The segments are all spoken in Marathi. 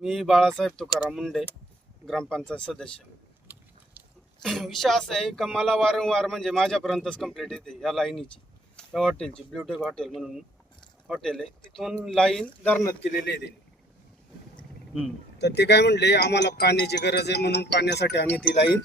मी बाळासाहेब तुकाराम मुंडे ग्रामपंचायत सदस्य. विषय असा आहे का मला वारंवार म्हणजे माझ्यापर्यंतच कंप्लेंट येते या लाईनीची. या हॉटेलची ब्ल्यूटेक हॉटेल म्हणून हॉटेल आहे. तिथून लाईन धरणात केलेली आहे त्यांनी. तर ते काय म्हणले आम्हाला पाण्याची गरज आहे म्हणून पाण्यासाठी आम्ही ती लाईन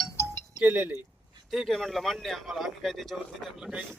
केलेली आहे. ठीक आहे म्हटलं मान्य आम्हाला. आम्ही काय त्याच्यावरती त्यांना काही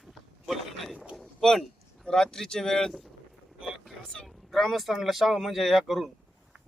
बोललो नाही. पण रात्रीचे वेळ असं ग्रामस्थांना शा म्हणजे ह्या करून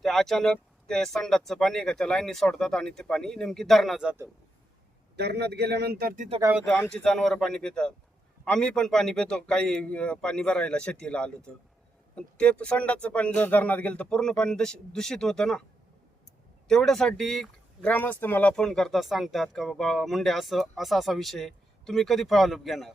ते अचानक ते संडासचं पाणी आहे का त्या लाईनी सोडतात आणि ते पाणी नेमकी धरणात जातं. धरणात गेल्यानंतर तिथं काय होतं आमची जनावरं पाणी पितात. आम्ही पण पाणी पितो काही पाणी भरायला शेतीला आलं तर. पण ते संडासचं पाणी जर धरणात गेलं तर पूर्ण पाणी दूषित होतं ना. तेवढ्यासाठी ग्रामस्थ मला फोन करतात सांगतात का बाबा मुंडे असं असा असा विषय तुम्ही कधी फॉलोअप घेणार?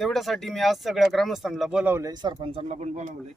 तेवढ्यासाठी मी आज सगळ्या ग्रामस्थांना बोलावलंय सरपंचांना पण बोलावलंय.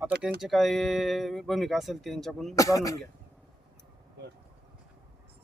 आता त्यांची काय भूमिका असेल ते त्यांच्याकडून जाणून घ्या.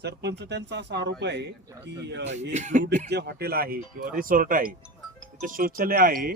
सरपंच त्यांचा असा आरोप आहे की अं, हे ब्लू जे हॉटेल आहे किंवा रिसॉर्ट आहे तिथे शौचालय आहे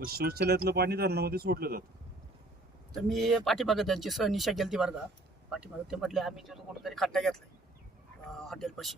व शौचालयातलं पाणी धरणामध्ये सोडलं जातं. तर मी पाठीमागं त्यांची सहनिशा केली बरं का. पाठीमागं ते म्हटले आम्ही तिथं कुठंतरी खड्डा घेतलाय अं, हॉटेलपाशी.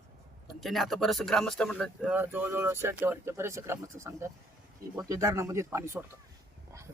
पण त्याने आता बरंचसं ग्रामस्थ म्हटलं अं, जवळजवळ शेळकेवाडीचे बरेचसे ग्रामस्थ सांगतात की बुवा ते धरणामध्येच पाणी सोडतात.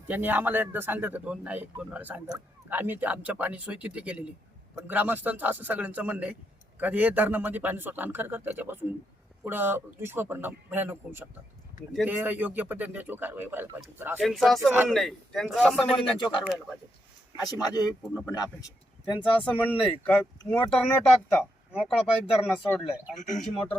त्यांनी आम्हाला एकदा सांगितलं होतं दोन नाही एक दोन वेळा सांगितलं आम्ही ते आमच्या पाणी सोय तिथे केलेली. पण ग्रामस्थांचं असं सगळ्यांचं म्हणणं आहे का हे धरणामध्ये पाणी सोडतात आणि खरं त्याच्यापासून पुढं दुष्परिणाम भयानक होऊ शकतात. ते योग्य पद्धतीने त्याच्यावर कारवाई व्हायला पाहिजे. तर असं त्यांचं असं म्हणणं आहे. त्यांचं असं म्हणणं त्यांच्यावर कारवाई व्हायला पाहिजे. अशी माझी पूर्णपणे अपेक्षा. त्यांचं असं म्हणणं आहे का मोटर न टाकता मोकळा पाईप धरणात सोडलाय आणि त्यांची मोटर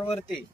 वरती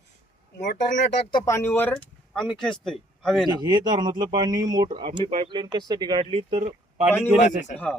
मोटर न टाकता पाणीवर आम्ही खेचतोय. हवेनं हे धरणातलं पाणी मोटर आम्ही पाईपलाईन कशासाठी काढली तर पाणी घेण्यासाठी हा.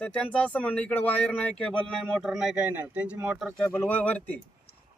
तर त्यांचं असं म्हणणं इकडे वायर नाही केबल नाही मोटर नाही काही नाही. त्यांची मोटर केबल वरती.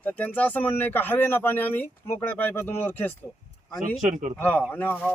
तर त्यांचं असं म्हणणं आहे का हवेनं पाणी आम्ही मोकळ्या पाईपातून वर खेचतो. आणि सक्शन करतो. हा आणि हा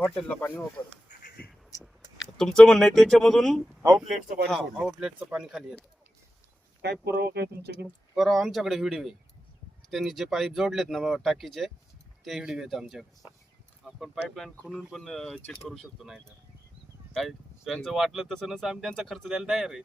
हॉटेलला पाणी वापरतो. तुमचं म्हणणं आहे त्याच्यामधून आउटलेटचं पाणी सोडलं. आउटलेटचं पाणी खाली येतं. काय पुरावा काय तुमच्याकडे? परवा आमच्याकडे व्हिडिओ आहे त्यांनी जे पाईप जोडलेत ना टाकीचे ते व्हिडिओ आहेत आमच्याकडे. आपण पाईपलाईन खोलून पण चेक करू शकतो नाही तर काय त्यांचं वाटलं तसं नसं आम्ही त्यांचा खर्च द्यायला तयार आहे.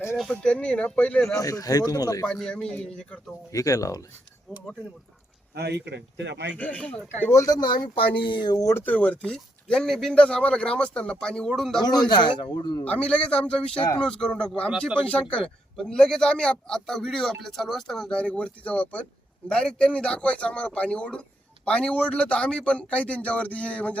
नाही नाही, पण त्यांनी ना पहिले ना आहे तुम्हाला एक. पाणी आम्ही हे करतो. हे काय लावलंय? हो, मोठ्याने बोलतो. हा इकडे. ते बोलतात ना आम्ही पाणी ओढतोय वरती. त्यांनी बिंदास आम्हाला ग्रामस्थांना पाणी ओढून दाखवायचं. आम्ही लगेच आमचा विषय क्लोज करून टाकू. आमची पण शंका आहे. पण लगेच आम्ही आप- आता व्हिडिओ आपले चालू असताना डायरेक्ट वरती जाऊ आपण. डायरेक्ट त्यांनी दाखवायचं आम्हाला पाणी ओढून. पाणी ओढलं तर आम्ही पण काही त्यांच्यावरती हे म्हणजे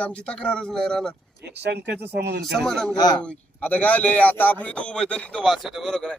आमची तक्रारच नाही राहणार. एक शंकेचं समाधान समाधान. करावं. आता काय आलंय आता आपण इथं उभं आहे तरी इथं वास येतो बरोबर आहे.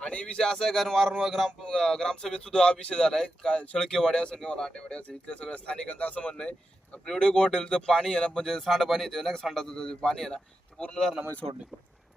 आणि विषय असा आहे कारण वारंवार ग्राम ग्रामसभेत सुद्धा हा विषय झालाय. का शेळकेवाडी असेल किंवा लाटेवाडी असेल इथल्या सगळ्या स्थानिकांचं असं म्हणणं आहे. प्रिवडेक हॉटेलचं पाणी आहे ना म्हणजे सांड पाणी येते ना सांडाचं जे पाणी आहे ना ते पूर्ण धरणामध्ये सोडले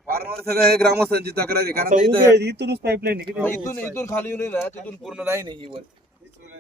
वारंवार सगळ्या हे ग्रामस्थांची तक्रार आहे कारण आता उभे इथं आहेत, इथूनच पाईपलाईन किती इथून इथून खाली येऊन आहे ना तिथून पूर्ण लाईन आहे ही वर.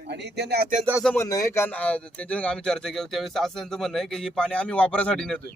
आणि त्यांनी त्यांचं असं म्हणणं आहे कारण त्यांच्या आम्ही चर्चा केली त्यावेळेस असं त्यांचं म्हणणं आहे की ही पाणी आम्ही वापरासाठी नेतोय.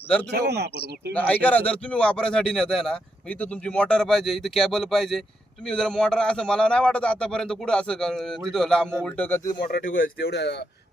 जर तुम्ही ऐका ना जर तुम्ही वापरासाठी नेताय ना इथं तुमची मोटर पाहिजे इथं केबल पाहिजे. तुम्ही जर मोटर असं मला नाही वाटत आतापर्यंत कुठं असं तिथं लांब उलट का तिथं मोटर ठेवायची तेवढ्या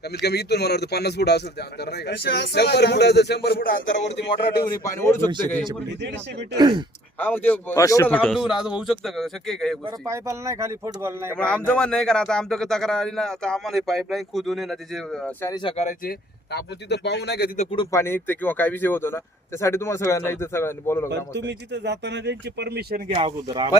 कमीत कमी इथून मला वाटतं पन्नास फूट असेल ते अंतर नाही का? शंभर फुटाचं शंभर फूट अंतरावरती मोटर ठेवून पाणी ओढू शकते हे? मग ते पाचशे एवढं फूट लांब असेल. देऊन असं होऊ शकतं का शक्य आहे का हे बरं गोष्टी नाही खाली फुटबॉल नाही त्यामुळे काय आमचं नाही. म्हणणं आहे कारण आता आमच्याकडे तक्रार आली ना आता आम्हाला पाईपलाईन खोदून आहे ना त्याचे शानिशा करायचे तर आपण तिथं पाहू नाही का तिथं कुठून पाणी निघतं किंवा काय विषय होतो ना त्यासाठी तुम्हाला सगळ्यांना इथं सगळ्यांनी बोलवलं पण. तुम्ही तिथे जाताना त्यांची परमिशन घ्या अगोदर आमचा-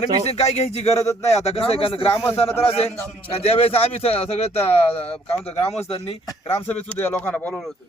परमिशन काय घ्यायची गरजच नाही आता कसं आहे कारण ग्रामस्थांना त्रास आहे आणि ज्यावेळेस आम्ही स- सगळे त- काय म्हणतो ग्रामस्थांनी ग्रामसभेत सुद्धा या लोकांना बोलवलं होतं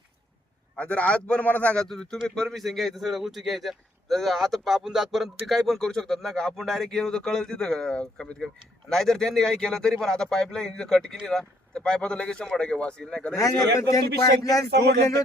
जर आज पण मला सांगा तुम्ही तुम्ही परमिशन घ्यायचं सगळ्या गोष्टी घ्यायच्या तर आता आपण जातपर्यंत ते काही पण करू शकतात ना का? आपण डायरेक्ट गेलो तर कळलं तिथं कमीत कमी. नाहीतर त्यांनी काही केलं तरी पण आता पाईपलाईन कट केली ना तर पाईपाचा लगेच शंभर टक्के वास येईल नाही पण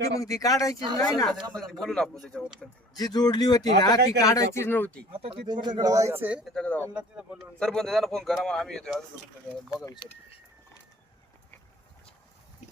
मग ती काढायचीच ना. बोलू ना आपण त्याच्यावर जी जोडली होती ना ती काढायचीच नव्हती. बोलवून सरपंच त्यांना फोन करा मग आम्ही येतो. बघा विचार.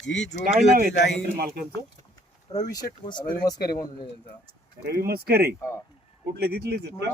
जी जोडली होती लाईन मालकांचं? रवी शेट मस्करे. रवी मस्करी म्हणून आहे त्यांचा. रवी मस्करे? हा. कुठले तिथलेच आहेत का?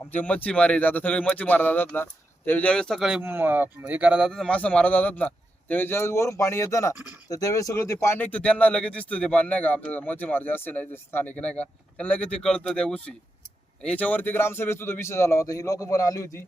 आमचे मच्छीमार आहेत. आता सगळे मच्छी मारा जातात ना. त्यावेळी ज्यावेळेस सकाळी म, हे करा जातात ना मासा मारा जातात ना त्यावेळेस ज्यावेळेस वरून पाणी येतं ना तर त्यावेळेस सगळं ते पाणी निघतं त्यांना लगेच दिसतं ते पाणी नाही का? आपलं मच्छीमार जे असते ना ते स्थानिक नाही का? त्यांना लगेच ते कळतं त्या गोष्टी याच्यावरती ग्रामसभेत सुद्धा विषय झाला होता ही लोक पण आली होती.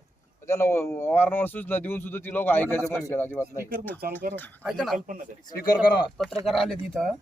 त्यांना वारंवार सूचना देऊन सुद्धा ती लोक ऐकायच्या भूमिकेत अजिबात नाही. स्पीकर चालू करा. ऐका ना. कल्पना द्या. स्पीकर करा ना. पत्रकार आले तिथं.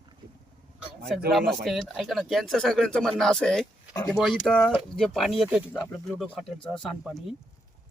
ग्रामस्थ आहेत ऐका ना त्यांचं सगळ्यांचं म्हणणं असं आहे की बुवा इथं जे पाणी येतं तिथं आपलं ब्लूटूथ हॉटेलचं सांडपाणी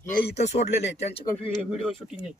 हे इथं सोडलेले आहे त्यांच्याकडे व्हिडिओ शूटिंग आहे.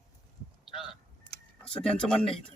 असं त्यांचं म्हणणं आहे इथं.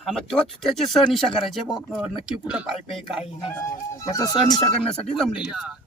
हा मग तोच त्याची सहनिशा करायची बुवा. नक्की कुठं पाईप आहे काय आहे, नाही त्याचा सहनिशा करण्यासाठी जमलेले आहेत.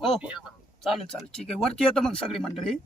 हो हो. चालेल चालेल. ठीक आहे. वरती येतो मग सगळी मंडळी.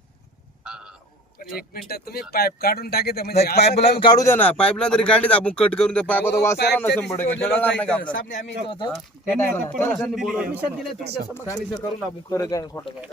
एक मिनिटात तुम्ही पाईप काढून टाकत म्हणजे पाईपलाईन काढू द्या ना. पाईपलाईन जरी काढली तर आपण कट करून त्या पाईपाचा वास येणार ना शंभर टक्के. जळणार नाही का आपल्याला? आम्ही इथं होतो. त्यांनी आता permission दिली परमिशन दिले तुमच्या समोर शानिशा करून आपण खरं काय आणि खोटं काय.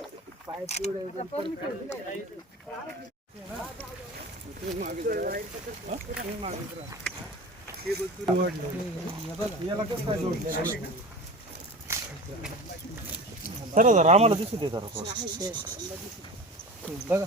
सर जरा आम्हाला दिसू दे जरा थोडं.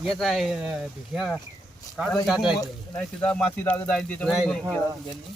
येत आहे ह्या काढून टाकायचं. नाही माती लागत जाईल त्याच्यामुळे बंद केलं असेल त्यांनी.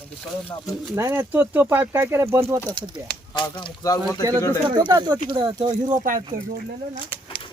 पण ते कळलं ना आपल्याला. नाही नाही तो तो पाईप काय केलं बंद होता सध्या. हा का? मग चालू बोलता त्याला तिकडे. दुसरा. तो का तो तिकडं तो हिरवा पाईप तो जोडलेला ना?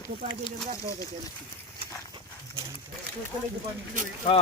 तो पाईप याच्यात घातला होता त्याने. हा.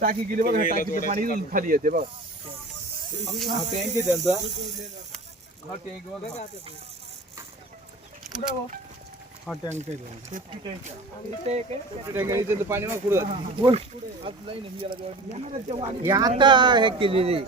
टाकी गेली बघा टाकीचं पाणी इथून खाली येते बघा. हा टँक आहे त्यांचा. हा टँक बघा. हा टँक पाणी ना कुठं. आता हे केलेली.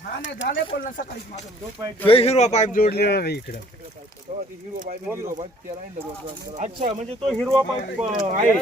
हा नाही झाले बोलणं सकाळीच माझं हिरवा पाईप जोडलेला नाही इकडं. Pipe pipe. अच्छा म्हणजे तो हिरवा पाईप आहे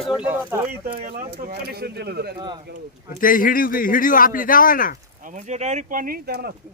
तो इथं याला कनेक्शन दिलं जातं. ते हिडीव हिडीव आपली दावा ना. हा, म्हणजे डायरेक्ट पाणी धरणात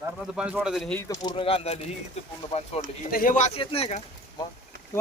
धरणाचं पाणी सोडायचं हे इथं पूर्ण घाण झाली ही इथं पूर्ण पाणी सोडलं. ही हे वास येत नाही का? मग?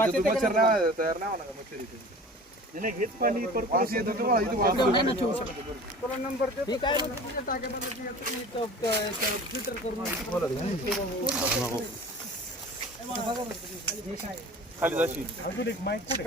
इथं मच्छर नाही तयार नाही होणार का मच्छर इथे? नाही, नाही, हेच पाणी परत काय फिल्टर करून खाली जाशील अजून एक माईक कुठे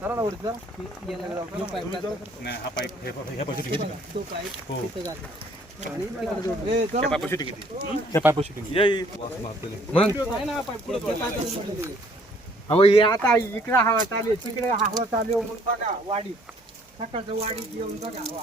चला ना वरती पाईप घातला. तो पाईप तिथे घातला आणि तिकडे जोडला. अहो हे आता इकडे हवा चालू आहे तिकडे हवा चालू आहे मग बघा वाडीत सकाळचं वाडीत येऊन बघा. हवा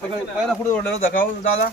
पहिला कुठं जोडलेला होता का हो, दादा.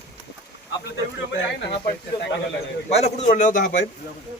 पहिला कुठं जोडलेला होता हा पाईप?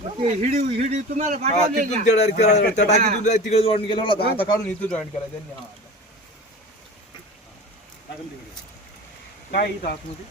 मग ते हिडीव हिडीव तुम्हाला हा, पाठवले तिथून त्या direct केला, त्या टाकीतून direct तिकडे जॉईन केलेला होता. आता काढून इथं जॉईन केला त्यांनी. हा. काय इथं आतमध्ये?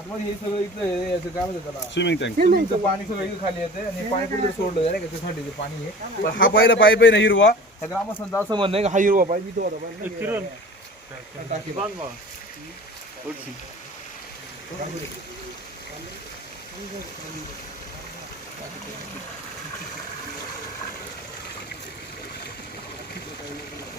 आतमध्ये हे सगळं इथलं हे असं काय म्हणतात त्याला? स्विमिंग टँक इथं पाणी सगळं इथं खाली येते आणि हे पाणी कुठे सोडलं? नाही का ते पाणी आहे. पण हा पहिला पाईप आहे ना हिरवा. त्या ग्रामस्थांचं असं म्हणणं आहे का हा हिरवा पाईप इथं होता पाईप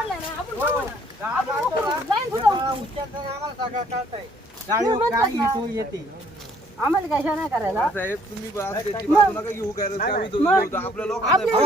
नाही आपण आम्हाला काय हे नाही करायला साहेब तुम्ही असं त्याची बाजू नका घेऊ काय काय होतं. आपल्या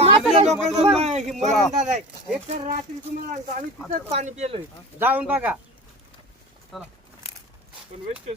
हे झालंय एक तर रात्री तुम्हाला आम्ही तिथंच पाणी पिलोय जाऊन बघा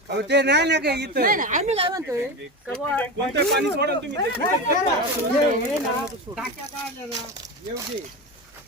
अहो, ते नाही ना काही इथं आम्ही काय म्हणतोय पाणी सोडा तुम्ही. हे- हे काढल्या ना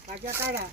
टाक्या काढा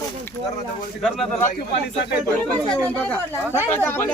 धरणाचं राखीव पाणी साठाय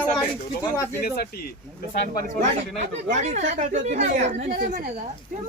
वाडीत किती पिण्यासाठी सांडपाणी सोडण्यासाठी नाही तो वाडीत सकाळचं तुम्ही या.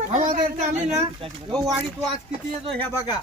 हवा जर चालली ना हो वाडीत वास किती येतो ह्या बघा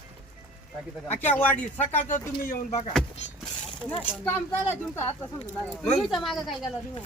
अख्या वाडी सकाळचं तुम्ही येऊन बघा नाही, काम चाललंय तुमचं आता समजून लागलं. याच्या मागं काय केलं तुम्ही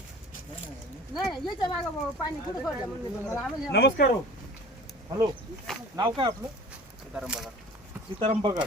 नाही नाही, याच्या मागं पाणी कुठं सोडलं म्हणून आम्हाला नमस्कार हो हॅलो नाव काय आपलं सीताराम पगार.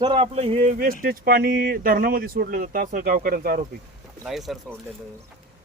सर आपलं हे वेस्टेज पाणी धरणामध्ये सोडलं जातं असं गावकऱ्यांचा आरोप आहे. नाही सर सोडलेलं.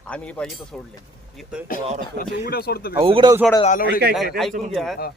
आम्ही पाहिजे तर सोडले इथं वावरात उघड्या सोडतात उघडं सोडायला आलो ऐका, ऐका, नाही, त्यांचं ऐकून म्हणणं. घ्या.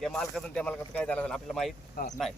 त्या मालकाचं आणि त्या मालकाचं काय झालं आपल्याला माहीत नाही.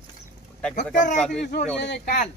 टाकीचं फक्त काम चालू आहे, रात्री सोडलेले तेवढं. काल.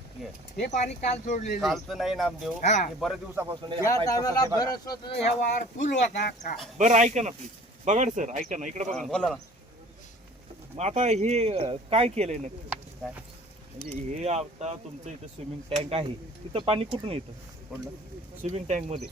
हे. पाणी काल सोडलेले कालचं नाही नामदेव. हा. हे बऱ्याच दिवसापासून आहे. या पाईप टायमाला कसा ते बरंच होतं ह्या वार फुल होता का? बरं ऐका ना प्लीज बघा सर ऐका ना इकडे बघा बघा. ना. बोला ना. मग आता हे काय केलंय नक्की? काय? म्हणजे हे आता तुमचं इथं स्विमिंग टँक आहे. तिथं पाणी कुठून येतं? कुठलं? स्विमिंग टँकमध्ये.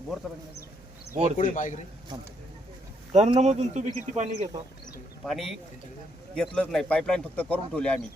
बोरचं. पाणी. बोर पुढे माईक रे. धरणामधून तुम्ही किती पाणी घेता? पाणी घेतलंच नाही. पाईपलाईन फक्त करून ठेवली आम्ही.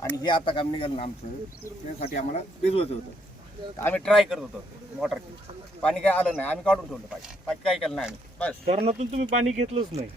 आणि हे आता काम निघालं ना आमचं. त्यासाठी आम्हाला भिजवायचं होतं. आम्ही ट्राय करत होतो मोटरची पाणी काय आलं नाही. आम्ही काढून ठेवलं पाईप पाईप काय केलं नाही आम्ही. बस. धरणातून तुम्ही पाणी घेतलंच नाही.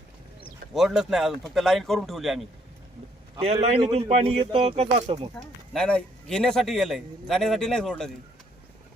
ओढलंच नाही अजून फक्त लाईन करून ठेवली आम्ही. त्या लाईनीतून पाणी येतं का जातं मग? नाही नाही घेण्यासाठी गेलंय जाण्यासाठी नाही सोडलं ते.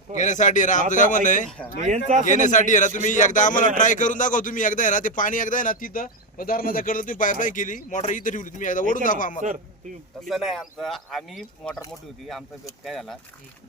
घेण्यासाठी ना आमचं काय म्हणणं आहे? मग यांचं असं घेण्यासाठी आहे ना तुम्ही एकदा आम्हाला ट्राय करून दाखवा तुम्ही एकदा आहे ना ते पाणी एकदा आहे ना तिथं उदाहरणाच्या कडे तुम्ही पाईपलाईन केली मोटर इथं ठेवली तुम्ही एकदा ओढून दाखवा आम्हाला. सर तुम्ही तसं नाही आमचं आम्ही मोटर मोठी होती आमचं काय झाला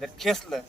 जर खेचलं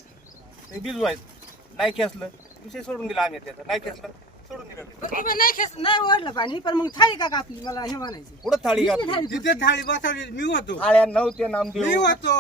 ते भिजवायचं नाही खेचलं विषय सोडून दिला आम्ही त्याचा नाही खेचलं. सोडून दिलं. ते. पण तुम्ही नाही खेच नाही ओढलं पाणी पण मग थाळी का कापली मला हे म्हणायचं. कुठं थाळी घातली तिथे थाळी बसवली मी होतो. थाळ्या नव्हत्या मी नामदेव होतो.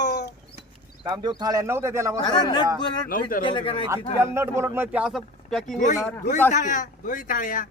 नामदेव थाळ्या नव्हत्या त्याला अरे. नट बोलत fit केलं का नाही आता तिथं? त्याला नट बोलत माहिती असं पॅकिंग दोई दोई थाळ्या दोई थाळ्या.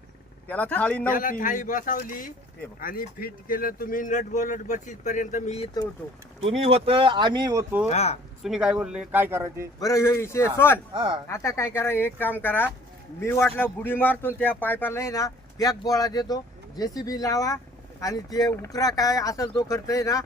त्याला थाळी त्याला थाळी नव्हती बसवली बघ. आणि फिट केलं तुम्ही नट बोलत बसीत पर्यंत मी इथं होतो. तुम्ही होतं आम्ही होतो. हा. तुम्ही काय बोलले? काय करायचे? बरं हे विषय हा. आता काय करा एक काम करा. मी वाटलं बुडी मारतो आणि त्या पाईपाला आहे ना पॅक बोळा देतो जेसीबी लावा आणि ते उकरा काय असेल तो खर्च आहे ना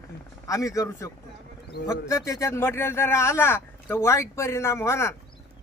आम्ही करू शकतो. फक्त त्याच्यात मटेरियल जर आला तर वाईट परिणाम होणार.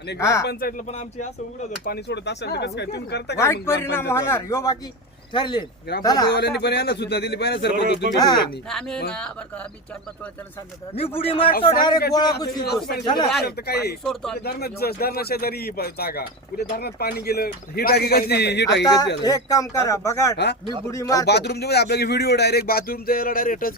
आणि ग्रामपंचायतला पण आमची असं उघडं जर पाणी सोडत असेल तर कसं काय तुम्ही करता काय वाईट मग परिणाम? होणार. यो बाकी ठरले ग्रामपंचायतवाल्यांनी पण यांना सुद्धा दिली पाहिजे सरपंच तुम्ही हा. दोघांनी. नाही, आम्ही ना बरं का आम्ही चार पाच वेळा त्याला सांगितलं मी बुडी मारतो डायरेक्ट गोळा घुसतो. आता ग्रामपंचायत चला. असेल तर काय सोडतो आम्ही. धरणात धरणा शेजारी जागा उद्या धरणात पाणी गेलं ही टाकी कसली ही टाकी कसली आता एक काम करा बघा हा? मी बुडी मारतो बाथरूमच्या मध्ये व्हिडिओ डायरेक्ट बाथरूमचा याला डायरेक्ट टच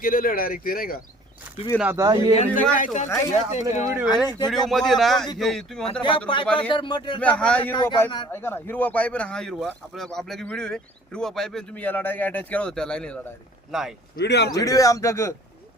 केलेलं डायरेक्ट ते नाही का तुम्ही ना आता हे? व्हिडिओ आणि व्हिडिओमध्ये ना हे. तुम्ही म्हणता आणि बाथरूमचं पाणी. तुम्ही हा हिरवा पाईप? ऐका ना हिरवा पाईप आहे ना हा हिरवा. आपल्या आपल्याकडे व्हिडिओ आहे हिरवा पाईप आहे तुम्ही याला डायरेक्ट अटॅच केला होता त्या लाईनीला डायरेक्ट नाही. व्हिडिओ आमच्या व्हिडिओ आहे आमच्याकडे.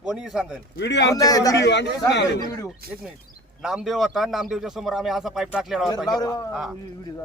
कोणी सांगेल. व्हिडिओ आमच्या व्हिडिओ व्हिडिओ एक मिनिट नामदेव होता नामदेवच्या समोर आम्ही असा पाईप टाकलेला होता.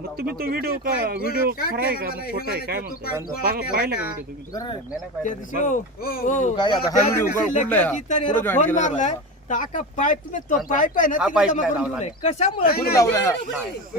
मग तुम्ही तो व्हिडिओ का व्हिडिओ खरा आहे का मग खोटा आहे काय म्हणतो बघा पाहिलं का व्हिडिओ तुम्ही नाही, नाही पाहिजे. हो. काय आता हा व्हिडिओ त्या दिवशी कुठला आहे? लगेच इतर कुठं याला join फोन केलेला मारला आहे? तर अख्खा पाईप तुम्ही तो पाईप आहे ना हा तिकडे पाईप जमा नाही करून लावला ठेवलाय. नाही. कशामुळे कुठं लावला हा?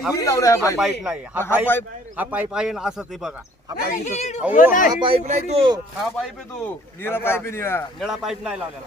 हा लावला हा हा पाईप? पाईप नाही हा हा पाईप हा पाईप आहे ना असंच आहे बघा हा पाईप इथंच आहे. अहो हा पाईप नाही तो हा पाईप आहे तो निळा पाईप आहे निळा निळा पाईप नाही लावलेला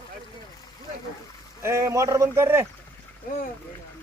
ए मोटर बंद कर रे हो.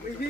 ही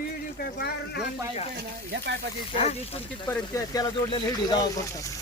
त्याला जोडलेलं हिडी जावं फक्त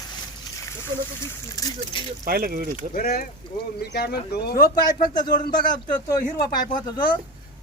पाहिलं का व्हिडिओ सर बरं हो मी काय म्हणतो? जो पाईप फक्त जोडून बघा तो तो हिरवा पाईप होता जो.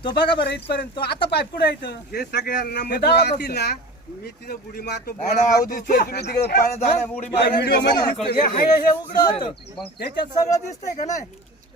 तो बघा बरं इथपर्यंत. तो आता पाईप कुठे येतं हे सगळ्यांना हे दावा ना मी तिथं बुडी मारतो ना अहो दिसतोय तुम्ही तिकडे पाण्यात उडी मारा व्हिडिओमध्ये दिसतोय. हे हे- हे उघडं होतं. त्याच्यात सगळं दिसतंय का नाही?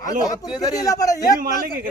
हॅलो. ते जरी-? तुम्ही मालक आहे का?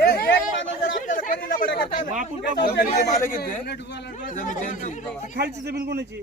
मग आपण का जमिनीचे मालक आहेत ते. खालची जमीन कोणाची?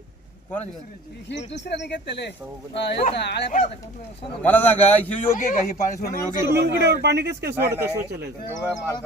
कोणाची? गाडी? ही दुसऱ्याने घेतलेले आळ्या पडतात मला सांगा हे योग्य आहे का? हे पाणी सोडणं योग्य आहे तुम्ही का? उघड्यावर पाणी कसं काय सोडतं शौचालयाचं?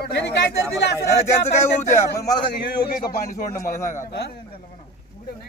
त्यांनी काहीतरी दिलं असेल. नाही, त्यांचं काय होऊ द्या. पण मला सांगा हे योग्य आहे का पाणी सोडणं? मला सांगा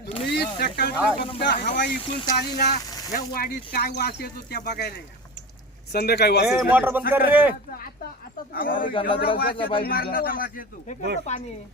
तुम्ही सकाळचं फक्त हवा इकून चाली ना या वाडीत काय वास येतो त्या बघायला या. संध्याकाळी वाजता मोटर बंद कर रे.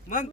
मग?